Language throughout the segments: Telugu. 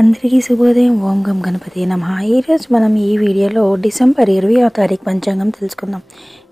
అందరికీ శుభోదయం ఓం గం గణపతి నమ. ఈరోజు మనం ఈ వీడియోలో డిసెంబర్ ఇరవై తారీఖు పంచాంగం తెలుసుకుందాం.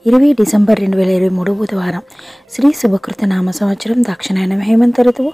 ఇరవై డిసెంబర్ రెండు వేల ఇరవై మూడు బుధవారం. శ్రీ శుభకృత నామ సంవత్సరం దక్షిణాయనం హేమంత ఋతువు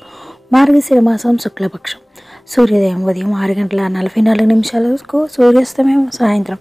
మార్గశిర మాసం శుక్లపక్షం. సూర్యోదయం ఉదయం ఆరు గంటల నలభై నాలుగు నిమిషాలకు సూర్యాస్తమయం సాయంత్రం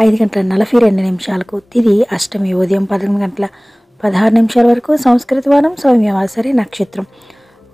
ఐదు గంటల నలభై రెండు నిమిషాలకు తిది అష్టమి ఉదయం పదకొండు గంటల పదహారు నిమిషాల వరకు సంస్కృత వారం సౌమ్యవాసరి నక్షత్రం.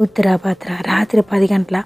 ఉత్తరాభాద్ర రాత్రి పది గంటల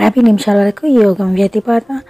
యాభై నిమిషాల వరకు యోగం వ్యతిపాత.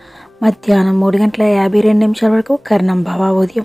మధ్యాహ్నం మూడు గంటల యాభై రెండు నిమిషాల వరకు కర్ణం భవ ఉదయం.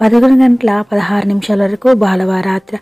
పదకొండు గంటల పదహారు నిమిషాల వరకు బాలవ రాత్రి.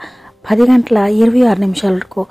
పది గంటల ఇరవై ఆరు నిమిషాల వరకు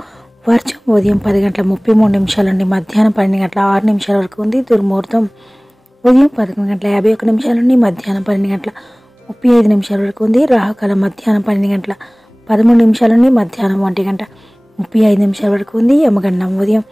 వర్షం ఉదయం పది గంటల ముప్పై మూడు నిమిషాల నుండి మధ్యాహ్నం పన్నెండు గంటల ఆరు నిమిషాల వరకు ఉంది దుర్ముహూర్తం. ఉదయం పదకొండు గంటల యాభై ఒక నిమిషాల నుండి మధ్యాహ్నం పన్నెండు గంటల ముప్పై ఐదు నిమిషాల వరకు ఉంది రాహుకాలం. మధ్యాహ్నం పన్నెండు గంటల పదమూడు నిమిషాల నుండి మధ్యాహ్నం ఒంటి గంట ముప్పై ఐదు నిమిషాల వరకు ఉంది యమగండం ఉదయం.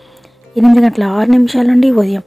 ఎనిమిది గంటల ఆరు నిమిషాల నుండి ఉదయం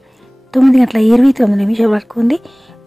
తొమ్మిది గంటల ఇరవై తొమ్మిది నిమిషాల వరకు ఉంది.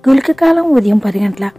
గుళిక కాలం ఉదయం పది గంటల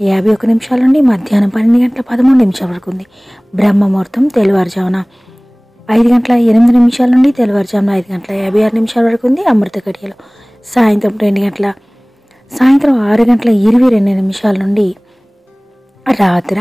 యాభై ఒక నిమిషాల నుండి మధ్యాహ్నం పన్నెండు గంటల పదమూడు నిమిషాల వరకు ఉంది. బ్రహ్మముహూర్తం తెల్లవారుజామున ఐదు గంటల ఎనిమిది నిమిషాల నుండి తెల్లవారుజామున ఐదు గంటల యాభై ఆరు నిమిషాల వరకు ఉంది. అమృత గడియలు సాయంత్రం రెండు గంటల సాయంత్రం ఆరు గంటల ఇరవై రెండు నిమిషాల నుండి రాత్రి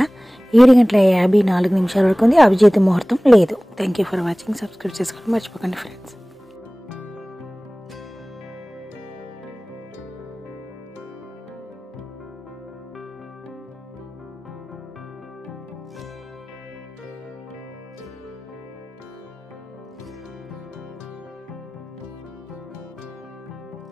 ఏడు గంటల యాభై నాలుగు నిమిషాల వరకు ఉంది. అభిజిత్ ముహూర్తం లేదు. Thank you for watching subscribe చేసుకోండి మర్చిపోకండి ఫ్రెండ్స్